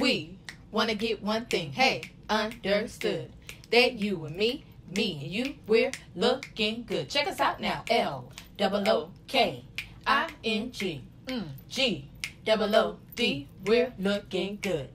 We wanna get one thing. Hey, understood that you and me, me and you, we're looking good. Check us out now. L double O K I N G mm, double O D. We're looking good.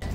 All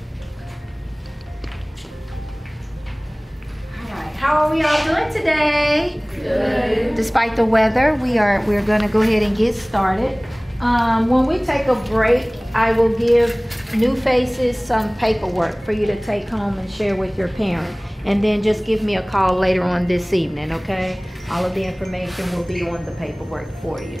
right, how are we all doing today? Good. Despite the weather, we are we're going to go ahead and get started. Um, when we take a break, I will give new faces some paperwork for you to take home and share with your parent. And then just give me a call later on this evening, okay? All of the information will be on the paperwork for you.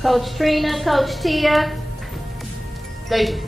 Coach Trina, Coach Tia. Deja,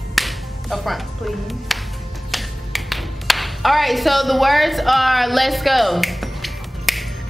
up front, please. All right, so the words are let's go.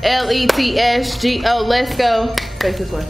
L E T S G O, let's go. Face this way.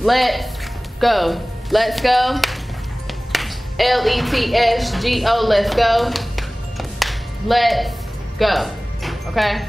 Let's go. Let's go. L E T S G O, let's go. Let's go. Okay?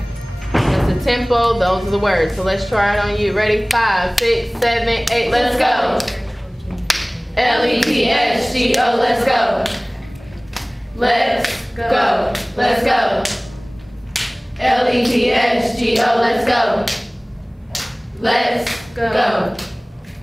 That's the tempo, those are the words. So let's try it on you. Ready? Five, six, seven, eight, let's go. L E T S G O, let's go. Let's go. Let's go. L E T S G O, let's go. Let's go.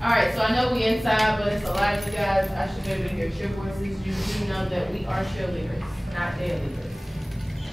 All right, so I know we inside, but it's a lot of you guys. I should be able to hear your voices. You do know that we are cheerleaders, not leaders.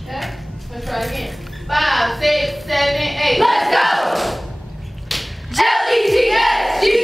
Okay? Let's try again. Five, six, seven, eight. Let's go! L E T S G O,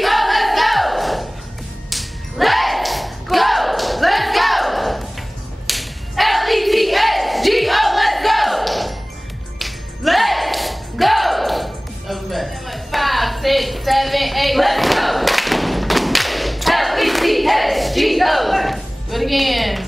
again.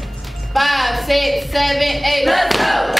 Five, six, seven, eight, let's go!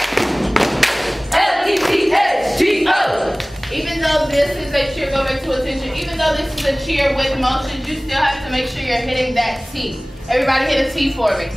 L E T S G O. Even though this is a cheer, go back to attention. Even though this is a cheer with motion, you still have to make sure you're hitting that T. Everybody hit a T for me.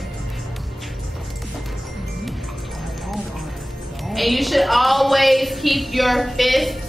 And you should always keep your fist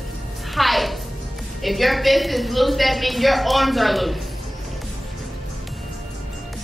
tight. If your fist is loose, that means your arms are loose.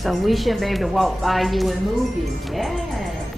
So we should be able to walk by you and move you. Yes.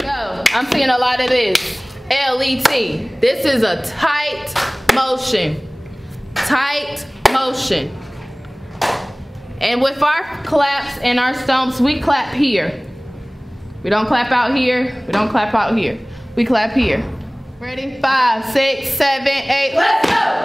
So I'm seeing a lot of this. L-E-T. This is a tight motion. Tight motion. And with our claps and our stomps, we clap here. We don't clap out here. We don't clap out here. We clap here. Ready? Five, six, seven, eight. Let's go!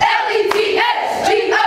L-E-T-S-G-O!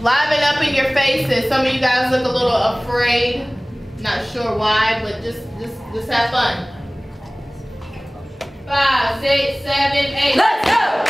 Liven up in your faces. Some of you guys look a little afraid. Not sure why, but just, just, just have fun. Five, six, seven, eight. Let's go!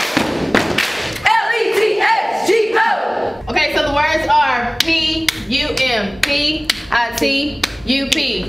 L-E-T-S-G-O. Okay, so the words are P-U-M-P-I-T-U-P.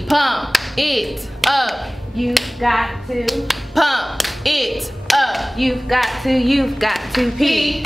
Pump it up. You've got to. Pump it up. You've got to. You've got to. P-U-M-P-I-T-U-P.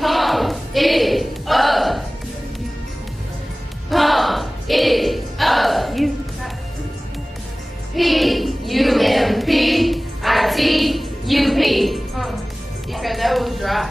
Pump it up. Pump it up. You. P-U-M-P-I-T-U-P. Okay, that was dry.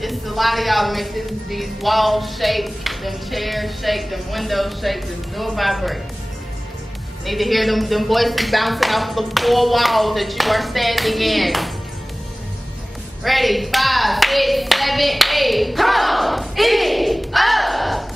It's a lot of y'all to make this, these walls shake, them chairs shake, them windows shake, them door vibrate. Need to hear them, them voices bouncing off the four walls that you are standing in. Ready? Five, six, seven, eight. Pump it up.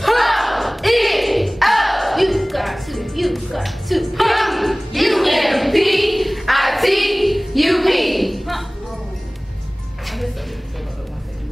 Pump it up. You got to. You got to. Pump. U M P I T U P.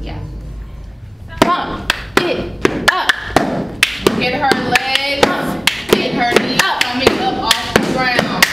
Yeah. Pump it up. Get her legs, get her knees coming up off the ground.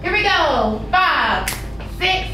Here we go. Five, six,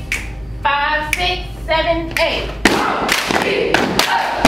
five, six, seven, eight. Pump it up.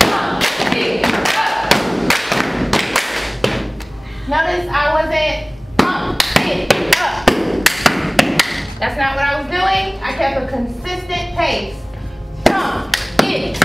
Pump it up. Notice I wasn't pump it up. That's not what I was doing. I kept a consistent pace. It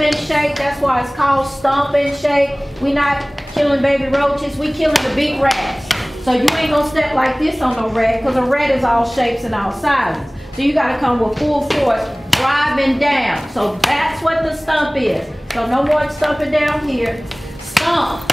and shake, that's why it's called stomp and shake. We're not killing baby roaches, we killing the big rats. So you ain't gonna step like this on no rat, because a rat is all shapes and all sizes. So you gotta come with full force, driving down. So that's what the stump is. So no more stumping down here. Stomp,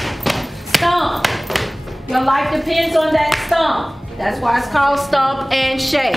stomp. Your life depends on that stump. That's why it's called stomp and shake.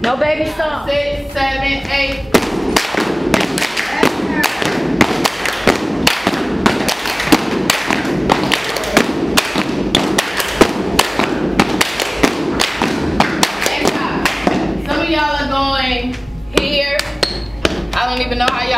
No baby stomp. Six, seven, eight.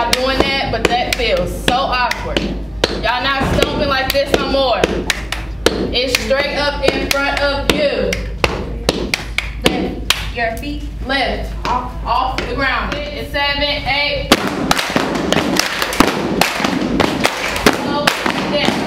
Y'all doing that, but that feels so awkward. Y'all not stomping like this no more. It's straight up in front of you. Lift your feet. Lift off, off the ground. Six, seven, eight. It down.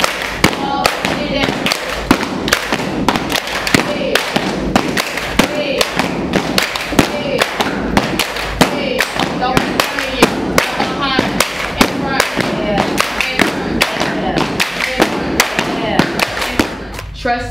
Slow it down.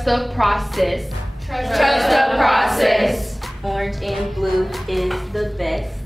The process. Trust the process. Orange and blue is the best.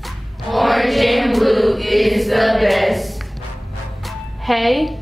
Orange and blue is the best. Hey,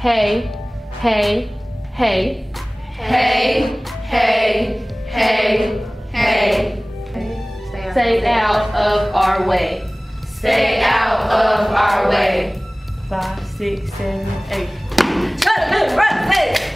hey, hey, hey. Hey, hey, hey, hey. Stay out of our way. Stay out of our way. Five, six, seven, eight.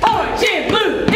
Orange and blue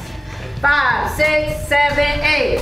Five, six, seven, eight.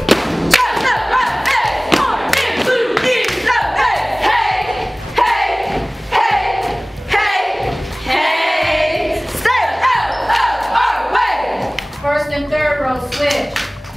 First and third row switch.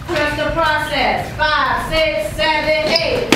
Trust the process. Five, six, seven, eight.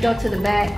Go to the back.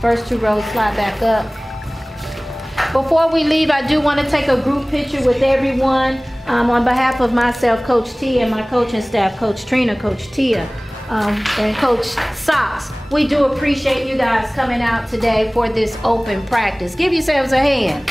First two rows, slide back up. Before we leave, I do want to take a group picture with everyone. Um, on behalf of myself, Coach Tia, and my coaching staff, Coach Trina, Coach Tia, um, and Coach Socks. We do appreciate you guys coming out today for this open practice. Give yourselves a hand.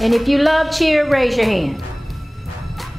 And if you love cheer, raise your hand.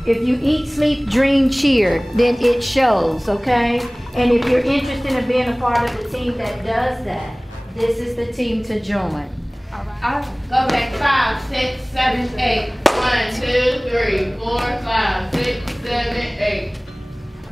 If you eat, sleep, dream, cheer, then it shows, okay? And if you're interested in being a part of the team that does that, this is the team to join. Go back five, six, seven, eight. One, two, three, four, five, six, seven, eight.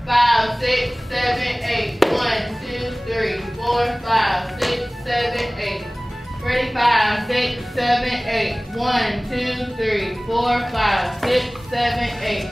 Five, six, seven, eight. One, two, three, four, five, six, seven, eight. Ready? Five, six, seven, eight. One, two, three, four, five, six, seven, eight.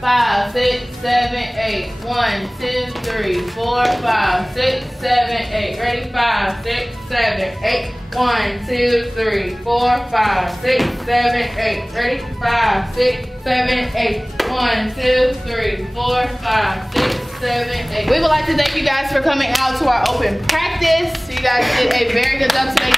five, six, seven, eight. One, two, three, four, five, six, seven, eight. Ready? Five, six, seven, eight. One, two, three, four, five, six, seven, eight. Ready? Five, six, seven, eight. One, two, three, four, five, six, We would like to thank you guys for coming out to our open practice. You guys did a very good job today.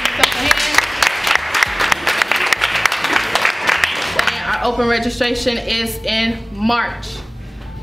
Our open registration is in March,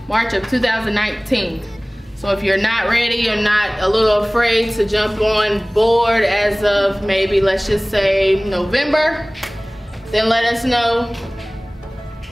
March of 2019. So if you're not ready, you're not a little afraid to jump on board as of maybe, let's just say November, then let us know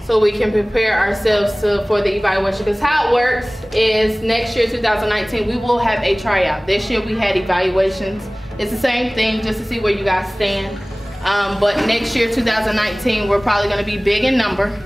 so we can prepare ourselves to, for the evaluation. Because how it works is next year, 2019, we will have a tryout. This year we had evaluations. It's the same thing just to see where you guys stand. Um, but next year, 2019, we're probably gonna be big in number.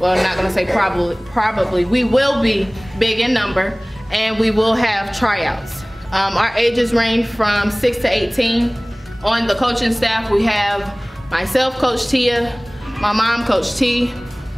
Well, I'm not gonna say probably, probably. We will be big in number and we will have tryouts. Um, our ages range from six to 18. On the coaching staff, we have myself, Coach Tia, my mom, Coach T.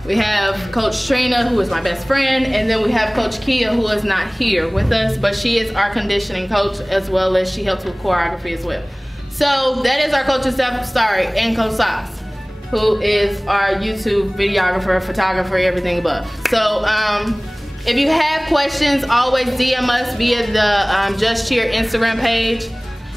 We have Coach Trina, who is my best friend, and then we have Coach Kia, who is not here with us, but she is our conditioning coach as well as she helps with choreography as well. So that is our coaching staff, sorry, and Coach Socks, who is our YouTube videographer, photographer, everything above. So um, if you have questions, always DM us via the um, Just Cheer Instagram page.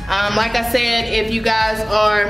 Um, like I said, if you guys are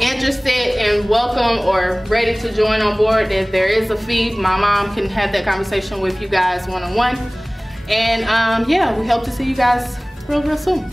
interested and welcome or ready to join on board, if there is a fee, my mom can have that conversation with you guys one-on-one. -on -one. And um, yeah, we hope to see you guys real, real soon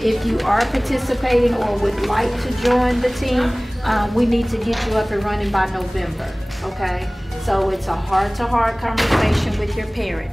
if you are participating or would like to join the team, um, we need to get you up and running by November, okay? So it's a heart-to-heart -heart conversation with your parent.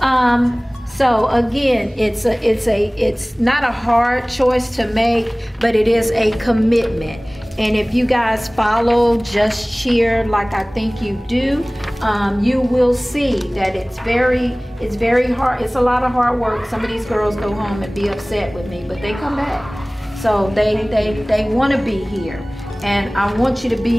Um, so again, it's a, it's a, it's not a hard choice to make, but it is a commitment. And if you guys follow Just Cheer like I think you do, um, you will see that it's very, it's very hard. It's a lot of hard work. Some of these girls go home and be upset with me, but they come back. So they, they, they want to be here. And I want you to be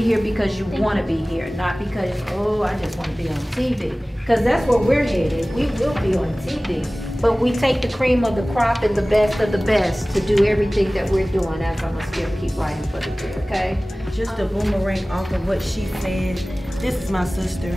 here because you want to be here, not because, oh, I just want to be on TV. Because that's where we're headed. We will be on TV. But we take the cream of the crop and the best of the best to do everything that we're doing. As I'm gonna still keep writing for the grid, okay? Just a boomerang off of what she said. This is my sister,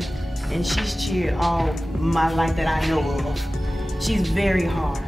and she's cheered all my life that I know of. She's very hard,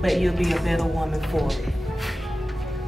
but you'll be a better woman for it.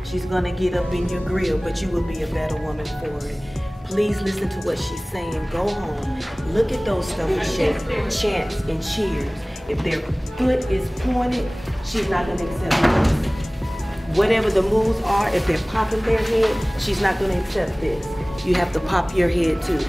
She's gonna get up in your grill, but you will be a better woman for it. Please listen to what she's saying. Go home. Look at those stomach shakes, chants, and cheers. If their foot is pointed, she's not going to accept this. Whatever the moves are, if they're popping their head, she's not going to accept this. You have to pop your head too.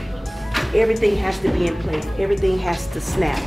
Everything has to be in place. Everything has to snap.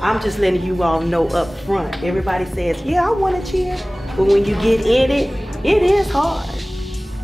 I'm just letting you all know up front. Everybody says, yeah, I want to cheer. But when you get in it, it is hard.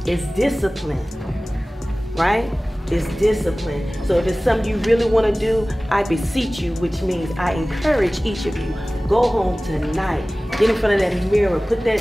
It's discipline, right? is discipline. So if it's something you really want to do, I beseech you, which means I encourage each of you, go home tonight, get in front of that mirror, put that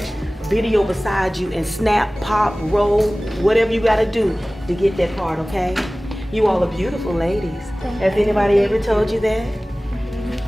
video beside you and snap, pop, roll, whatever you got to do to get that part, okay? You all are beautiful ladies. Has anybody ever told you that?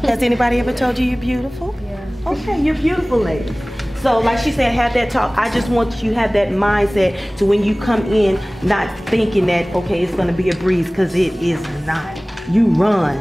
Has anybody ever told you you're beautiful? Yeah. Okay, you're beautiful ladies. So like she said, have that talk. I just want you to have that mindset to when you come in, not thinking that, okay, it's gonna be a breeze, because it is not. You run,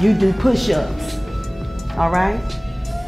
you do push-ups, all right?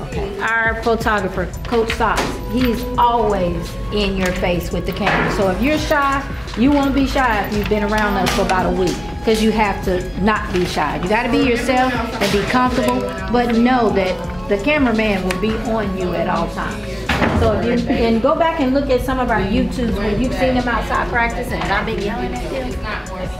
Okay. Our photographer, Coach Socks, he's always in your face with the camera. So if you're shy, you won't be shy if you've been around us for about a week because you have to not be shy. You got to be yourself and be comfortable, but know that the cameraman will be on you at all times. So if you and go back and look at some of our YouTubes where you've seen them outside practice and I've been yelling at them.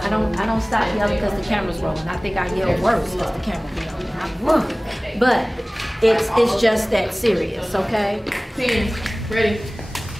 I don't I don't stop yelling because the camera's rolling. I think I yell worse because the camera's rolling. But it's it's just that serious, okay? Team, ready,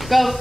go.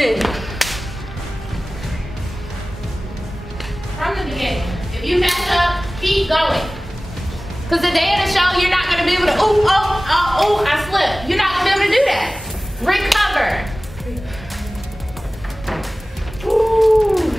two. From the beginning. If you mess up, keep going. Because the day of the show, you're not going to be able to, ooh, oh, oh, oh, I slipped. You're not going to be able to do that. Recover. Ooh,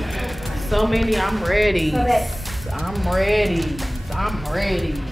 so many, I'm ready. I'm ready. I'm ready.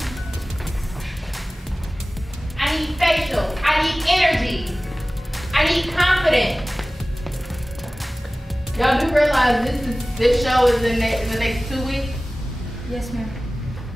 I need facial. I need energy. I need confidence. Y'all do realize this is this show is in the, in the next two weeks Yes, ma'am.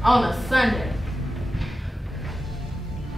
on a Sunday.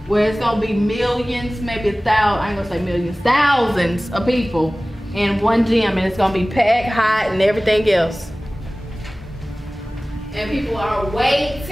Where it's gonna be millions, maybe a thousand, I ain't gonna say millions, thousands of people in one gym and it's gonna be packed, hot, and everything else. And people are waiting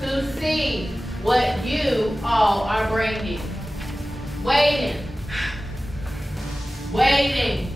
to see what you all are bringing. Waiting. Waiting.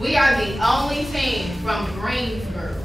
We are the only team from Greensboro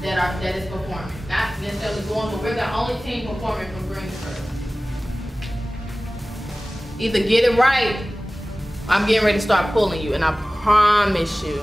that are that is performing. Not necessarily going, but we're the only team performing from Greensboro. Either get it right, I'm getting ready to start pulling you, and I promise you,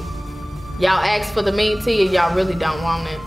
y'all ask for the mean tea and y'all really don't want it.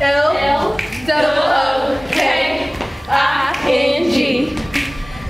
L L O K I N G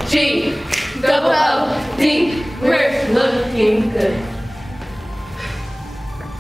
G double O D. We're looking good.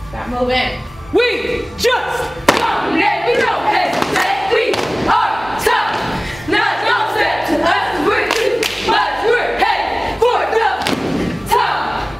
Stop moving. We just dominate. We don't hesitate. We are tough. Not no step to us. We're too much. We're headed for the top.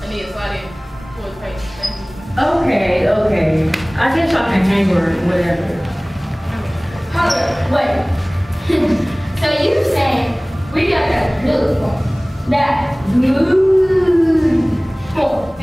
I need to slide in towards Peyton. Thank. Okay, okay. I guess y'all can hang or whatever. Hold up, wait. so you saying we gotta look for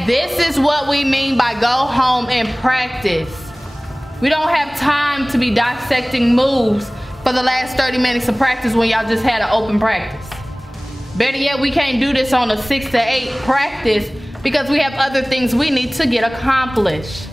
This is what we mean by go home and practice. We don't have time to be dissecting moves for the last 30 minutes of practice when y'all just had an open practice. Better yet, we can't do this on a six to eight practice because we have other things we need to get accomplished.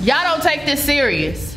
Y'all don't take this serious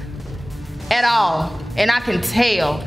at all, and I can tell.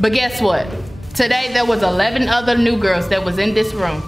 But guess what? Today there was 11 other new girls that was in this room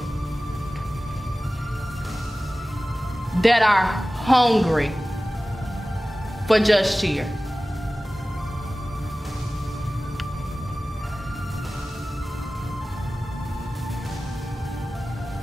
that are hungry for just cheer.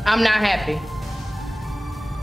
I'm not happy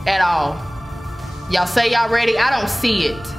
at all. Y'all say y'all ready? I don't see it.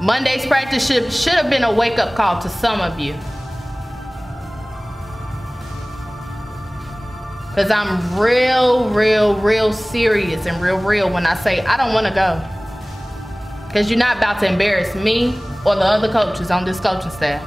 Monday's practice should, should have been a wake up call to some of you. Because I'm real, real, real serious and real, real when I say I don't want to go. Because you're not about to embarrass me or the other coaches on this coaching staff.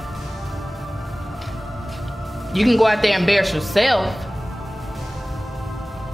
You can go out there and embarrass yourself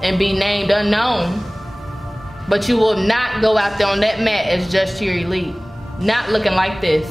and be named unknown, but you will not go out there on that mat as Just Cheer Elite. Not looking like this.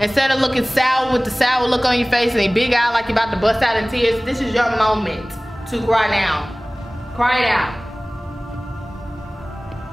Instead of looking sour with the sour look on your face and a big eye like you're about to bust out in tears, this is your moment to cry now. Cry it out.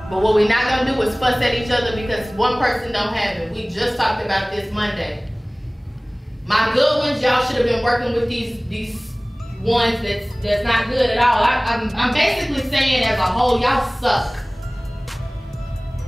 But what we're not gonna do is fuss at each other because one person don't have it. We just talked about this Monday. My good ones, y'all should have been working with these these ones that's that's not good at all. I, I'm I'm basically saying as a whole, y'all suck.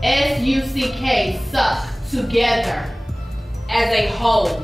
S U C K suck together as a whole.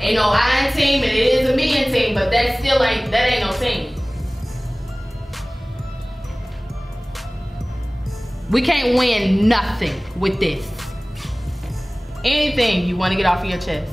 Ain't no iron team and it is a men team, but that still ain't that ain't no team. We can't win nothing with this. Anything you want to get off of your chest.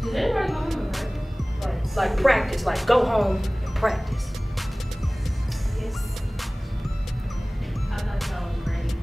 Did everybody go home and practice? Like, like practice, like go home and practice. Yes. I thought y'all was ready.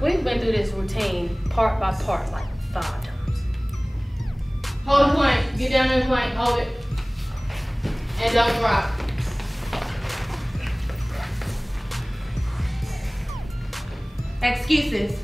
We've been through this routine part by part like five times. Hold the plank. Get down in the plank. Hold it. And don't drop. Excuses.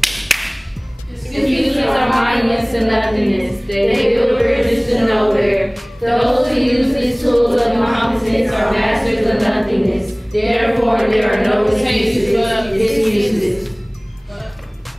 Excuses are mindless to nothingness. They build bridges to nowhere. Those who use these tools of incompetence are masters of nothingness. Therefore, there are no excuses. Excuses.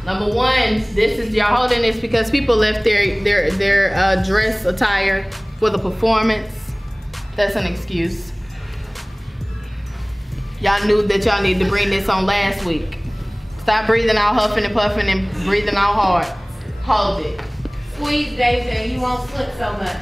Number one, this is y'all holding this because people left their their their uh, dress attire for the performance. That's an excuse. Y'all knew that y'all need to bring this on last week. Stop breathing out, huffing and puffing, and breathing out hard. Hold it. Squeeze, David, you won't slip so much.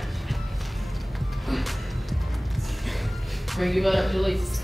Bring your butt up, Julisse.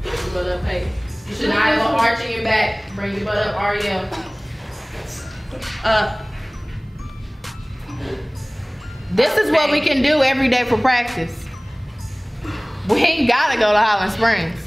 Bring your butt up, hey. Shania, arching your back. Bring your butt up, Ariel. Up. This is what we can do every day for practice. We ain't gotta go to Highland Springs.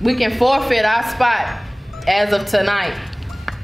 We can forfeit our spot as of tonight.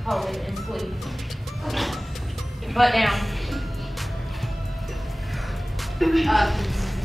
Oh, Hold it and squeeze. Butt down. Up. Uh,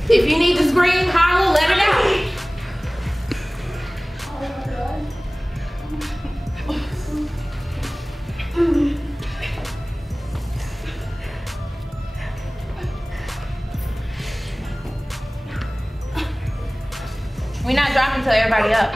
if you need to scream, holler, let it out. We're not till everybody up.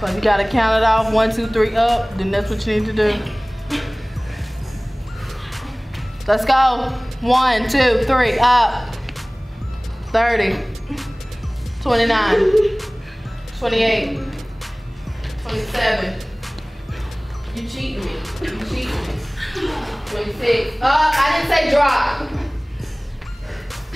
So you gotta count it off, one, two, three, up, then that's what you need to do. Let's go. One, two, three, up. 30, 29, 28, 27. You cheating me. You cheating me. 26. Uh, I didn't say drop.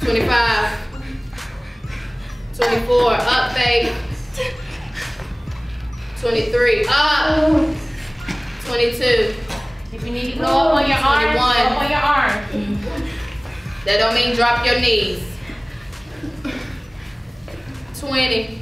25. 24, up, babe. 23, up. 22. If you need to go up on your arms, go up on your arms. That don't mean drop your knees. 20.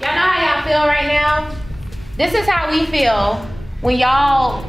Y'all know how y'all feel right now? This is how we feel when y'all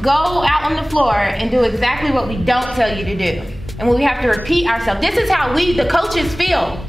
go out on the floor and do exactly what we don't tell you to do. And when we have to repeat ourselves. This is how we, the coaches, feel.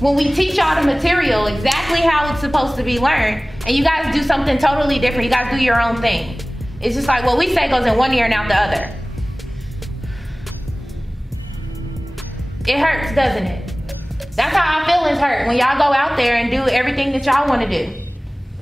When we teach y'all the material exactly how it's supposed to be learned, and you guys do something totally different. You guys do your own thing. It's just like what we say goes in one ear and out the other. It hurts, doesn't it? That's how our feelings hurt when y'all go out there and do everything that y'all want to do.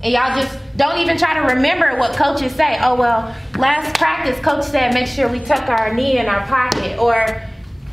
And y'all just don't even try to remember what coaches say. Oh, well, last practice, coach said make sure we tuck our knee in our pocket or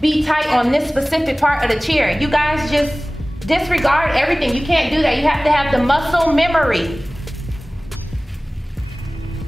be tight on this specific part of the chair. You guys just disregard everything. You can't do that. You have to have the muscle memory.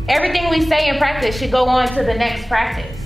Everything we say in practice should go on to the next practice.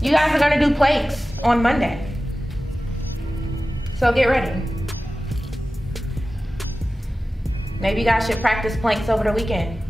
You guys are gonna do planks on Monday. So get ready. Maybe you guys should practice planks over the weekend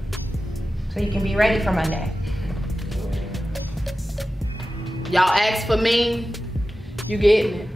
so you can be ready for Monday. Y'all ask for me, you getting it.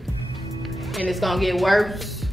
And it's gonna get worse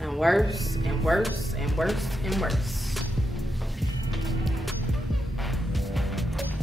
and worse and worse and worse and worse.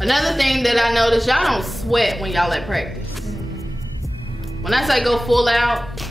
Another thing that I noticed, y'all don't sweat when y'all at practice. When I say go full out,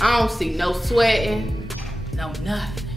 I don't see no sweating, no nothing.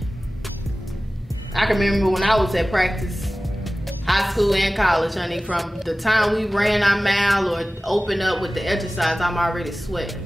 I can remember when I was at practice, high school and college, honey, from the time we ran our mile or opened up with the exercise, I'm already sweating.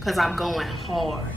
Cause I'm going hard.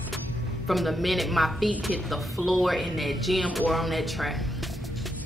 From the minute my feet hit the floor in that gym or on that track.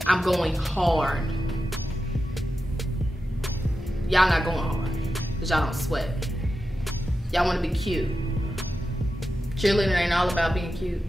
I'm going hard. Y'all not going hard. Cause y'all don't sweat. Y'all wanna be cute. Cheerleading ain't all about being cute.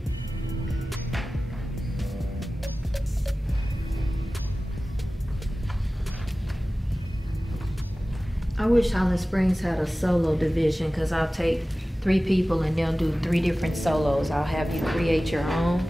I wish Highland Springs had a solo division because I'll take three people and they'll do three different solos. I'll have you create your own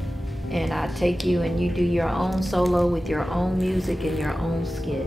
and I take you and you do your own solo with your own music and your own skit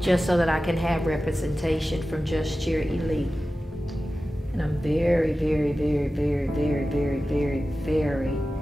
just so that I can have representation from Just Cheer Elite. And I'm very, very, very, very, very, very, very, very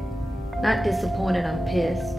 not disappointed, I'm pissed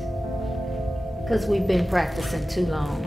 because we've been practicing too long.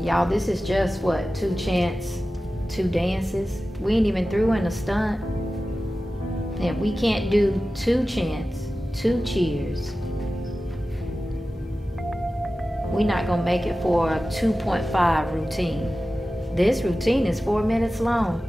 Y'all, this is just what, two chants, two dances? We ain't even through in a stunt. And we can't do two chants two cheers. We're not gonna make it for a 2.5 routine. This routine is four minutes long.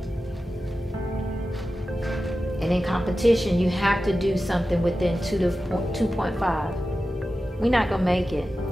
And in competition, you have to do something within two to 2.5. We're not gonna make it.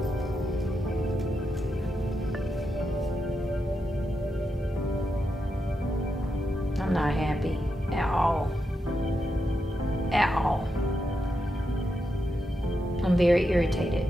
Very irritated.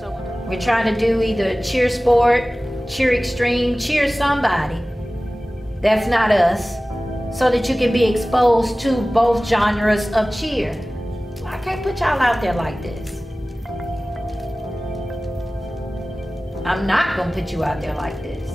So we're trying to do either cheer sport, cheer extreme, cheer somebody. That's not us. So that you can be exposed to both genres of cheer. I can't put y'all out there like this. I'm not gonna put you out there like this.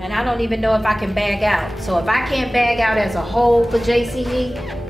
And I don't even know if I can bag out. So if I can't bag out as a whole for JCE,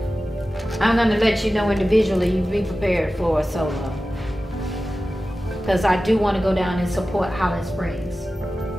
I'm gonna let you know individually you be prepared for a solo. Because I do want to go down and support Highland Springs.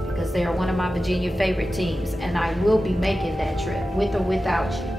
Because they are one of my Virginia favorite teams. And I will be making that trip with or without you.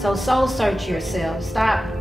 So soul search yourself. Stop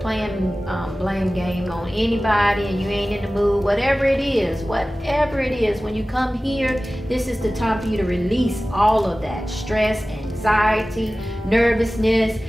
playing um, blame game on anybody and you ain't in the mood. Whatever it is, whatever it is, when you come here, this is the time for you to release all of that stress, anxiety, nervousness,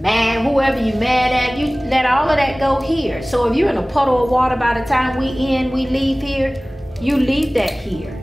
mad, whoever you mad at. You let all of that go here. So if you're in a puddle of water by the time we end, we leave here, you leave that here.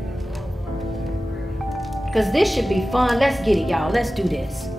Cause this should be fun. Let's get it, y'all. Let's do this.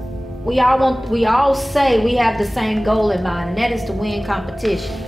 We all want we all say we have the same goal in mind, and that is to win competitions.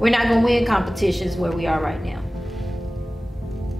We're not gonna win competitions where we are right now.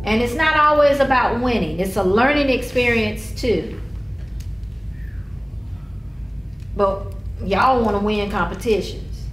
And it's not always about winning, it's a learning experience too. But y'all wanna win competitions.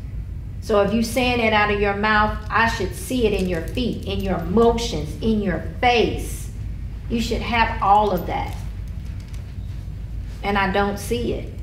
So if you saying that out of your mouth, I should see it in your feet, in your motions, in your face. You should have all of that and I don't see it.